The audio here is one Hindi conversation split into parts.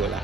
बोला।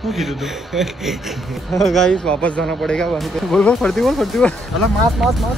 गाइस तो तो। वापस जाना पड़ेगा वहीं पे। बोल बोल फटती बोल फटती बोल। अला mass mass mass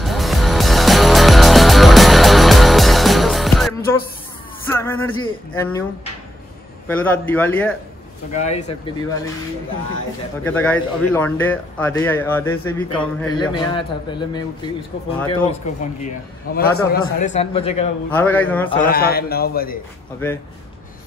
same energy and new पहले तो आज दिवाली है। तो गाइस हैप्पी दिवाली। ओके तो गाइस अभी लॉन्डे आधे आधे से भी कम है पहले मैं आया था पहले मैं इसको फ़ोन हाँ किया तो, इसको फ़ोन किया। हमारा हाँ तो- साढ़े सात बजे का हाँ तो गाइस हमारा साढ़े हाँ, सात नौ बजे। अबे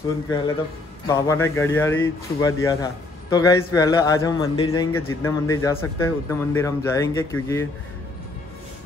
सुन पहले तो बाबा ने घड़ियाली छुपा दिया था। तो गाइस पहले आज हम मंदिर जाएँगे। जितने मंदिर जा सकते हैं, उतने मंदिर हम जाएँगे, क्योंकि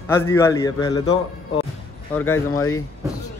आज दिवाली है पहले तो। और- गाइस हमारी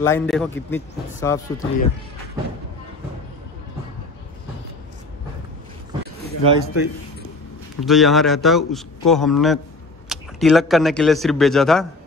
लाइन देखो कितनी साफ़ सुथरी है। गाइस तो जो यहाँ रहता है, उसको हमने तिलक करने के लिए सिर्फ़ भेजा था।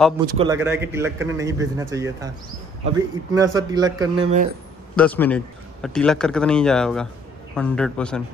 अब मुझको लग रहा है कि तिलक करने नहीं भेजना चाहिए था। अभी इतना सा तिलक करने में दस मिनट। और तिलक करके तो नहीं जाया होगा। Hundred percent.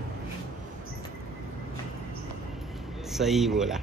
सही बोला।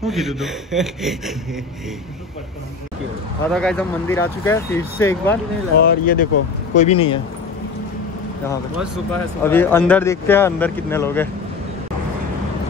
हाँ तो गाइस हम मंदिर आ चुके हैं फिर से एक बार। और ये देखो कोई भी नहीं है। यहाँ पे। बहुत सुबह है सुबह अभी अंदर देखते हैं अंदर कितने लोग हैं।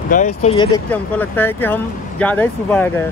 गाइस तो ये देख के हमको लगता है कि हम ज़्यादा ही सुबह आ गए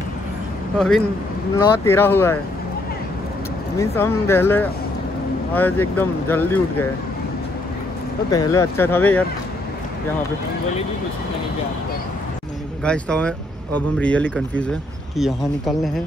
तो अभी नौ तेरह हुआ है। मीन्स हम पहले आज एकदम जल्दी उठ गए तो पहले अच्छा था भाई यार यहाँ पे। गाइस तो हमें अब हम रियली कंफ्यूज हैं कि यहाँ निकलने हैं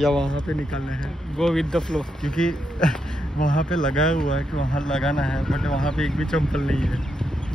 या वहाँ पे निकलने हैं। गो विद द फ्लो क्योंकि वहाँ पे लगाया हुआ है कि वहाँ लगाना है बट वहाँ पे एक भी चंपल नहीं है।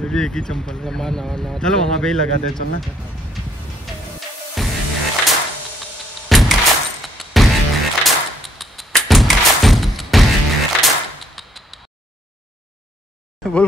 ये भी एक ही चंपल है। चलो वहाँ पे ही लगा दे चल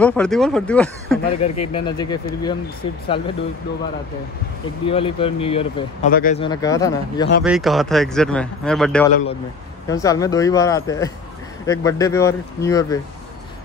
बोल फर्दी बोल फर्दी बोल। हमारे घर के इतने नज़दीक है फिर भी हम सिर्फ़ साल में दो दो बार आते हैं। एक दिवाली पर न्यू ईयर पे। हाँ तो कैसे मैंने कहा था ना यहाँ पे ही कहा था एग्जेक्ट में मेरे बर्थडे वाले ब्लॉग में। हम साल में दो ही बार आते हैं एक बर्थडे पे और न्यू ईयर पे।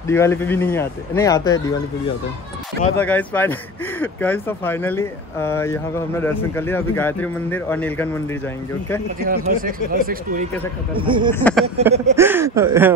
दिवाली पे भी नहीं आते। नहीं आते हैं दिवाली पे भी आते हैं। हाँ तो गाइस फाइनल गाइस तो फाइनली यहाँ पे हमने दर्शन कर लिया अभी गायत्री मंदिर और नीलकंठ मंदिर जाएँगे ओके खत्म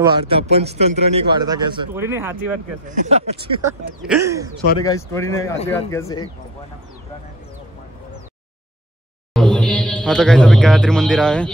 वार्ता पंचतंत्र नहीं वार्ता कैसे? स्टोरी नहीं हाथी बात कैसे? सॉरी गाइस स्टोरी ने आशीर्वाद कैसे? हाँ तो गाइस अभी गायत्री मंदिर आए हैं।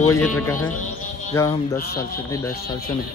वो ये जगह है, जहाँ हम 10 साल से, नहीं 10 साल से नहीं,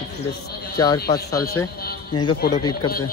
पिछले चार, पाँच साल से यहीं पे फ़ोटो क्लिक करते हैं।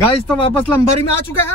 गाइस तो वापस लंबारी में आ चुके हैं।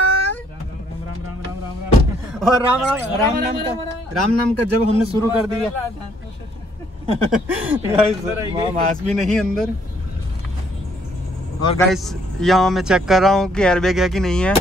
और राम राम राम नाम का, राम नाम का जब हमने शुरू कर दिया। गाइस मास्क भी नहीं अंदर। और गाइस यहाँ मैं चेक कर रहा हूँ कि एयरबैग है कि नहीं है,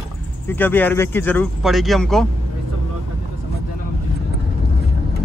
क्योंकि अभी एयरबैग की ज़रूरत पड़ेगी हमको ऐसा ब्लॉग करते तो समझ जाना हम ज़िंदा हैं।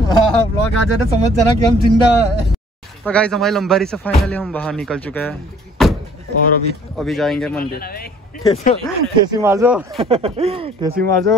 ब्लॉग आ जाए तो समझ जाना कि हम जिंदा है तो गाइस हमारी लंबारी से फाइनली हम बाहर निकल चुके हैं और अभी अभी जाएंगे मंदिर ठेसी ठेसी मारजो ठेसी मारजो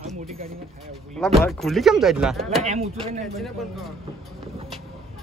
આ મોટી ગાડીમાં થાય આવું. मतलब बाहर खुली क्यों जाइला એટલે એમ ઊંચું રહીને છે ને પણ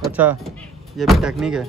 अच्छा ये भी टेक्निक है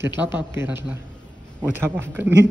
કેટલા પાપ કર્યા ઓછા પાપ કરની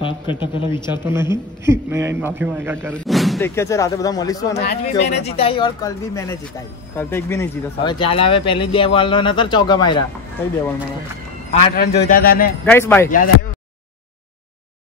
પાપ કરતા પહેલા વિચારતો નહીં. નહીં આઈને માફી માંગા કરે. દેખ્યા છે રાતે બધા મળીશું અને આજ ભી મેને જીતાઈ ઓર કલ બી મેને જીતાઈ. કલ તો એક ભી નહીં જીતો હવે ચાલ હવે પહેલી બે બોલ નો નતર ચોગા માર્યા. કઈ બે બોલ માર્યા આઠ રન જોઈતા હતા ને. ગાઈસ બાય યાદ આવ્યું?